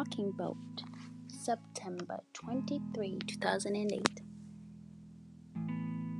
Rocking Boat, September 23, 2008.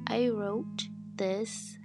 I wrote this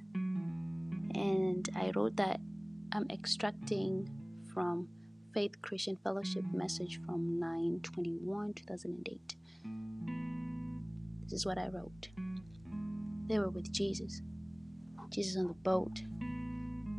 and I wrote that I'm extracting from Faith Christian Fellowship message from 9 21, 2008. This is what I wrote. They were with Jesus. Jesus on the boat,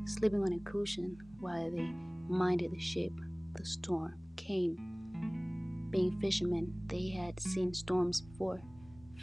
sleeping on a cushion while they minded the ship. The storm came. Being fishermen, they had seen storms before.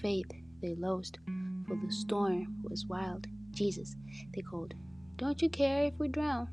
Faith they lost, for the storm was wild. Jesus, they called, Don't you care if we drown?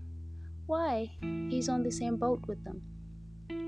Why? He's on the same boat with them.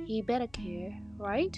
He better care, right?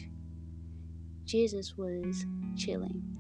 Jesus was chilling.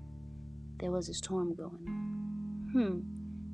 There was a storm going on. Hmm.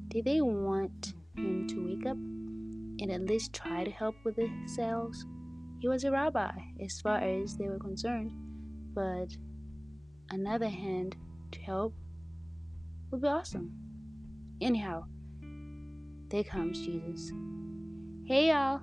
Did they want him to wake up and at least try to help with the sails? He was a rabbi, as far as they were concerned, but another hand to help would be awesome. Anyhow, there comes Jesus. Hey, y'all.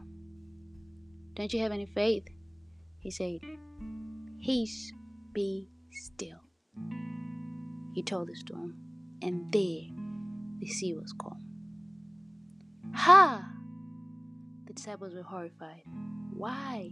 Don't you have any faith? He said, Peace be still. He told the storm, and there the sea was calm. Ha! The disciples were horrified. Why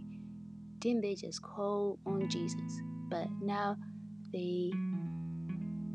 didn't they just call on Jesus? But now they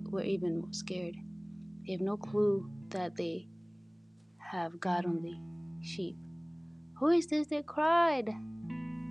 were even more scared. They have no clue that they have God on the sheep. Who is this that cried?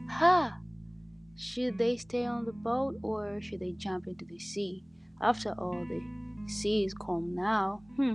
Ha! Should they stay on the boat or should they jump into the sea? After all, the sea is calm now. Hmm.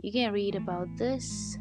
You can read about this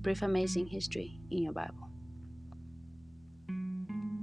brief amazing history in your Bible.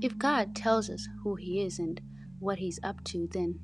If God tells us who He is and what He's up to, then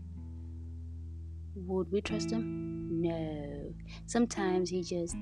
would we trust Him? No. Sometimes He just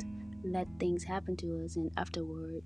let things happen to us, and afterward,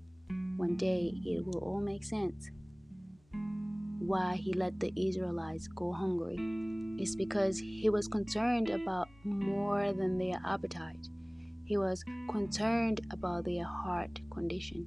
one day, it will all make sense. Why He let the Israelites go hungry is because He was concerned about more than their appetite. He was concerned about their heart condition.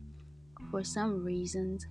For some reasons,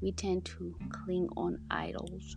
we tend to cling on idols.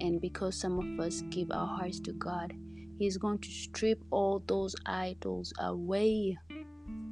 And because some of us give our hearts to God, He is going to strip all those idols away.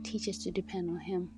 Teach us to depend on Him.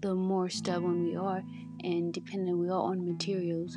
The more stubborn we are and dependent we are on materials,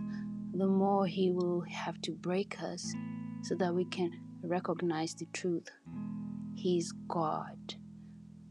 the more He will have to break us so that we can recognize the truth. He's God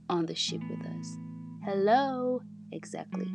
on the ship with us. Hello! Exactly.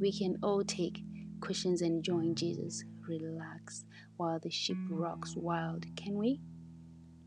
We can all take cushions and join Jesus, relax while the ship rocks wild, can we?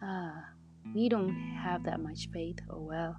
Ah, we don't have that much faith, oh well.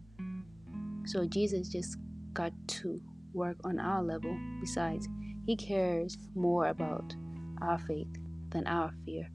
So Jesus just got to work on our level. Besides, He cares more about our faith than our fear.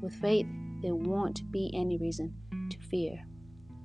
With faith, there won't be any reason fear,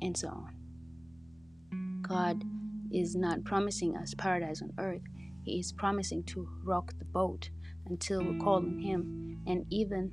and so on. God is not promising us paradise on earth. He is promising to rock the boat until we call on Him, and even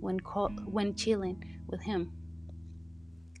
when call, when chilling with Him.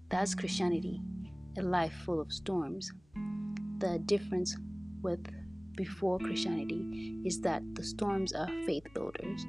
That's Christianity, a life full of storms. The difference with before Christianity is that the storms are faith builders,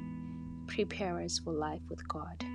prepare us for life with God.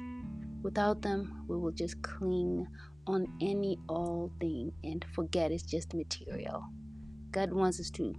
Without them, we will just cling on any old thing and forget it's just material. God wants us to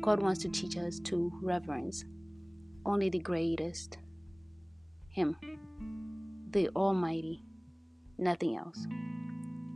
God wants to teach us to reverence only the greatest Him, the Almighty, nothing else.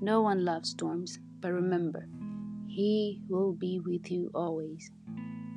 No one loves storms, but remember, He will be with you always,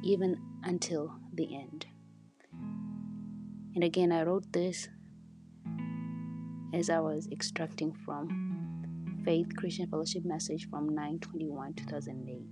even until the end. And again, I wrote this as I was extracting from Faith Christian Fellowship message from 921 2008.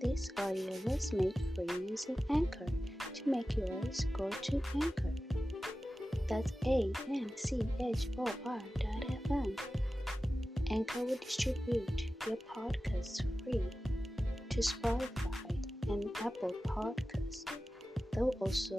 This audio was made for of Anchor. To make yours, go to Anchor. That's A N C H O R dot FM. Anchor will distribute your podcast free to Spotify and Apple Podcasts. They'll also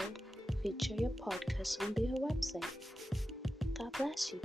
feature your podcast on their website. God bless you.